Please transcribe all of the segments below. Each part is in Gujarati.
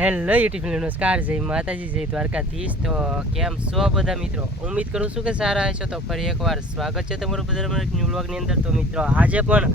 હેલો યુટ્યુબ નમસ્કાર, જય માતાજી, જય દ્વારકાધીશ. તો કેમ છો બધા મિત્રો? ઉમ્મીદ કરું છું કે સારા હશો. તો ફરી એકવાર સ્વાગત છે તમારું બધા ન્યૂ બ્લોગની અંદર. તો મિત્રો, આજે પણ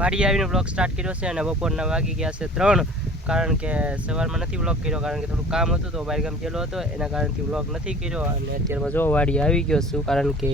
વાડી આવીને બ્લોગ સ્ટાર્ટ કર્યો છે અને બપોરના વાગી ગયા છે ત્રણ. કારણ કે સવારમાં નથી બ્લોગ કર્યો, કારણ કે થોડું કામ હતું તો બહાર ગામ ગયેલો હતો. એના કારણથી બ્લોગ નથી કર્યો અને અત્યારમાં જો વાડી આવી ગયો છું. કારણ કે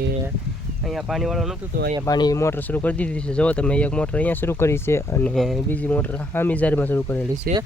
અહીંયા પાણીવાળો નહોતું, તો અહીંયા પાણી મોટર શરૂ કરી દીધી છે. જો તમે એક મોટર અહીંયા શરૂ કરી છે અને બીજી મોટર હામી જારીમાં શરૂ કરેલી છે.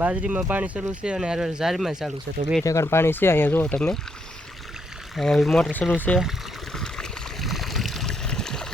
બાજરીમાં પાણી ચાલુ છે અને હારે ઝારીમાં ચાલુ છે. તો બે ઠેકાણ પાણી છે, અહીંયા જુઓ તમે. અહીંયા મોટર શરૂ છે.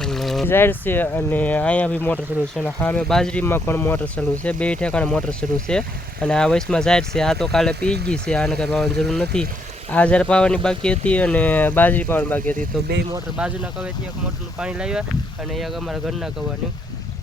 અને ઝાડ છે અને અહીંયા બી મોટર શરૂ છે અને સામે બાજરીમાં પણ મોટર ચાલુ છે. બે ઠેકાણે મોટર શરૂ છે અને આ વયસમાં ઝાડ છે. આ તો કાલે પી ગઈ છે, આને કંઈ પાવાની જરૂર નથી. આ ઝાડ પાવાની બાકી હતી અને બાજરી પાવાની બાકી હતી. તો બે મોટર બાજુના કવેથી એક મોટરનું પાણી લાવ્યા અને એક અમારા ઘરના કવાની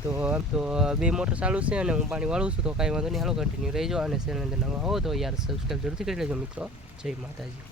તો આમ તો બે મોટર ચાલુ છે અને હું પાણી વાળું છું, તો કાંઈ વાંધો નહીં. હાલો કન્ટિન્યુ રહેજો અને ચેનલ અંદર નવા હો તો યાર સબસ્ક્રાઈબ જરૂરથી કરી લેજો મિત્રો. જય માતાજી.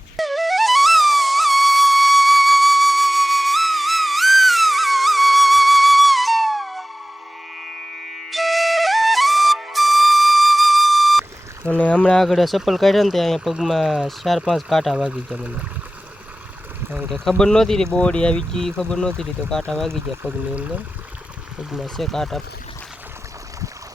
અને હમણાં આગળ ચપ્પલ કાઢ્યા ને ત્યાં અહીંયા પગમાં ચાર પાંચ કાંટા વાગી ગયા મને. કારણ કે ખબર નહોતી રહી બોડી આવી ગઈ, ખબર નહોતી રહી તો કાંટા વાગી ગયા પગની અંદર. પગમાં છે આપ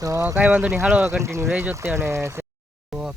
તો કાંઈ વાંધો નહીં, હાલો કન્ટિન્યુ રહેજો તે અને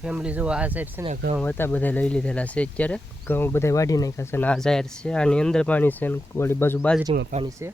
ફેમિલી જો આ સાઈડ છે ને, ઘઉં હતા બધા લઈ લીધેલા છે અત્યારે. ઘઉં બધા વાઢી નાખ્યા છે અને આ જાહેર છે, આની અંદર પાણી છે ને, ઓલી બાજુ બાજરીમાં પાણી છે.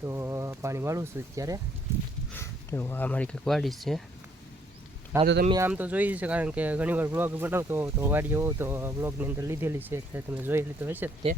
તો પાણી વાળું છું અત્યારે. તો આ મારી કંઈક વાડી છે. હા, તો તમે આમ તો જોઈ છે કારણ કે ઘણીવાર બ્લોગ બનાવતો હોવ તો વાડીઓ તો બ્લોગની અંદર લીધેલી છે તમે જોઈ લીધો હશે તે.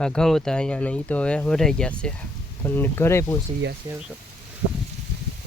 આ ઘઉં હતા અહીંયા ને એ તો વઢાઈ ગયા છે. પણ ઘરે પહોંચી ગયા છે તો.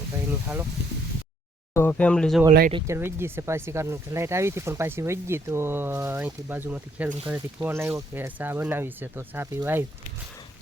કંઈ નહીં, હાલો. તો ફેમિલી જો લાઇટ અત્યારે વહી ગઈ છે. પાછી કારણ કે લાઇટ આવી હતી, પણ પાછી વહી ગઈ. તો અહીંથી બાજુમાંથી ખેડૂત ઘરેથી ફોન આવ્યો કે ચા બનાવી છે, તો ચા પીવા આવ્યું.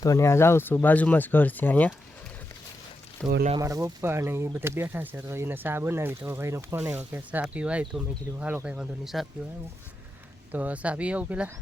તો ત્યાં જાઉં છું, બાજુમાં જ ઘર છે અહીંયા. તો ના મારા પપ્પા અને એ બધા બેઠા છે, તો એને ચા બનાવી, તો ભાઈનો ફોન આવ્યો કે ચા પીવા આવ્યું. તો મેં કીધું, હાલો, કાંઈ વાંધો નહીં, ચા પીવા આવ્યું તો ચા પી આવું પેલા.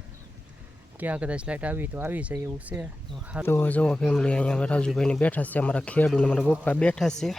ક્યાં કદાચ લાઇટ આવી તો આવી જાય એવું છે. તો હા તો જુઓ ફેમિલી અહીંયા રાજુભાઈને બેઠા છે અમારા ખેડૂ ને મારા પપ્પા બેઠા છે.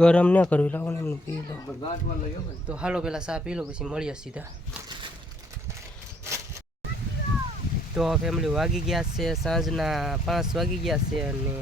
ગરમ ન કરવી લાવો ને એમનું પી લો તો હાલો પેલા ચા પી લો પછી મળીએ સીધા. તો ફેમિલી વાગી ગયા છે, સાંજના પાંચ વાગી ગયા છે અને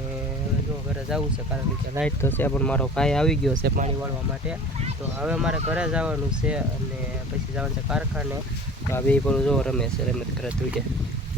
જો ઘરે જવું છે કારણ કે લાઇટ તો છે, પણ મારો ભાઈ આવી ગયો છે પાણી વાળવા માટે. તો હવે મારે ઘરે જવાનું છે અને પછી જવાનું છે કારખાને. તો આ બે પણ જો રમે છે રમત ઘરે તું કે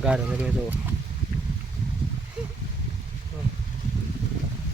ગારો રમે જો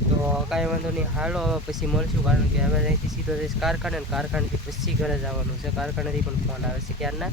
તો કાંઈ વાંધો નહીં, હાલો, હવે પછી મળશું કારણ કે હવે અહીંથી સીધો જઈશ કારખાને કારખાનેથી પછી ઘરે જવાનું છે. કારખાનેથી પણ ફોન આવે છે ક્યારના?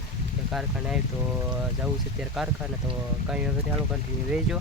કારખાને આવી તો જવું છે ત્યારે કારખાને, તો કાંઈ હાલો કન્ટિન્યુ રહેજો.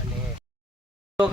અને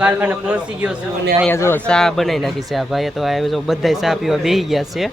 કારખાને પહોંચી ગયો છું અને અહીંયા જો ચા બનાવી નાખી છે આ ભાઈ તો આ બધા ચા પીવા બેસી ગયા છે.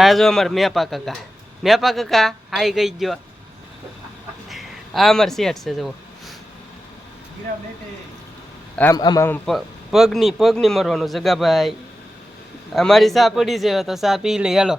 આ જો અમારે મેપા કાકા. મેપા કાકા હાઈ ગઈ ગયો આ અમાર શેઠ છે, જુઓ. આમ આમ આમ પગની પગની મરવાનું જગાભાઈ અમારી સા પડી છે તો સા પી લઈ, હાલો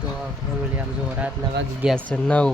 તો ફેમિલી આમ જો રાતના વાગી ગયા છે નવ.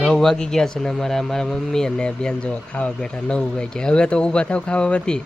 નવ વાગી ગયા છે ને મારા મારા મમ્મી અને બેન જો ખાવા બેઠા નવ વાગ્યા હવે તો ઊભા થાવ ખાવા નથી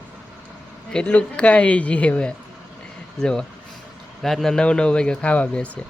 કેટલું ખાઈ જઈએ હવે. જો, રાતના નવ નવ વાગે ખાવા બેસે.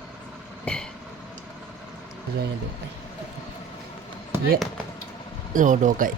જો, ડોકાઈ.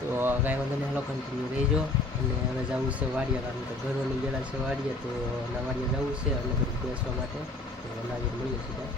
તો કાંઈ વાંધો નહીં, હાલો કન્ટિન્યુ રહેજો. અને હવે જવું છે વાડિયા કારણ કે ઘરોની ગયેલા છે વાડિયા, તો ના વાડિયા જવું છે અને બધું બેસવા માટે તો નાવીને મળીએ સીધા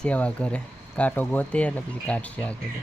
સેવા કરે, કાંટો ગોતે અને પછી કાઢશે આગળ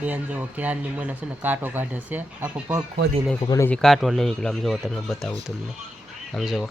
બેન જુઓ ક્યારની મને છે ને કાંટો કાઢે છે, આખો પગ ખોદી નાખ્યો. મને જે કાંટો નહીં નીકળે આમ જુઓ તમે બતાવું તમને. આમ જુઓ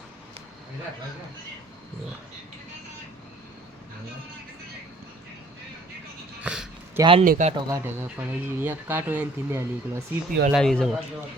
ક્યારની કાંટો કાઢે પણ હજી એક કાંટો એનાથી નહીં નીકળ્યો. સીપીઓ લાવી જવું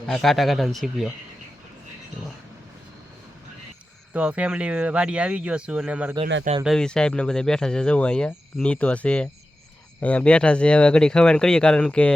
આ કાંટા કાંટાની સીપીઓ તો ફેમિલી વાડી આવી ગયો છું અને અમારા ગણા ત્યાં રવિ સાહેબને બધા બેઠા છે જવું અહીંયા. નીતો છે. અહીંયા બેઠા છે. હવે ઘડી ખવાને કરીએ, કારણ કે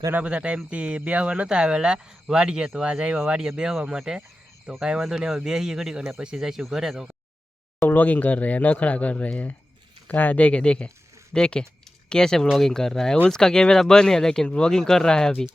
ઘણા બધા ટાઈમથી બેહવા નહોતા આવેલા. વાડીએ તો આજ આવ્યા વાડીએ બેહવા માટે. તો કાંઈ વાંધો નહીં, હવે બેહીએ ઘડી અને પછી જઈશું ઘરે તો. લોગિંગ કર રહ્યા નખડા કર રહ્યા કાં દેખે દેખે દેખે. कैसे ब्लॉगिंग कर रहा है उसका कैमरा बंद है लेकिन ब्लॉगिंग कर रहा है अभी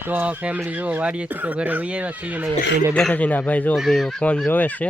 તો ફેમિલી જુઓ વાડીએથી તો ઘરે વહી આવ્યા છીએ ને અહીંયા છીએ બેઠા છીએ ને આ ભાઈ જુઓ બે ફોન જોવે છે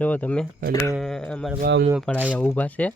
જુઓ તમે અને અમારા બાબુમાં પણ અહીંયા ઊભા છે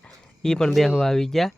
એ પણ બેહવા આવી ગયા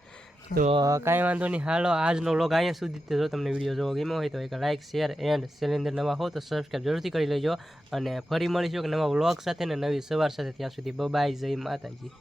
તો કાંઈ વાંધો નહીં હાલો આજનો વ્લોગ અહીંયા સુધી જ તે જો તમને વિડીયો જોવો ગમ્યો હોય તો એક લાઇક શેર એન્ડ સિલિન્ડર નવા હો તો સબસ્ક્રાઈબ જરૂરથી કરી લેજો અને ફરી મળીશું એક નવા વ્લોગ સાથે ને નવી સવાર સાથે ત્યાં સુધી બાય જય માતાજી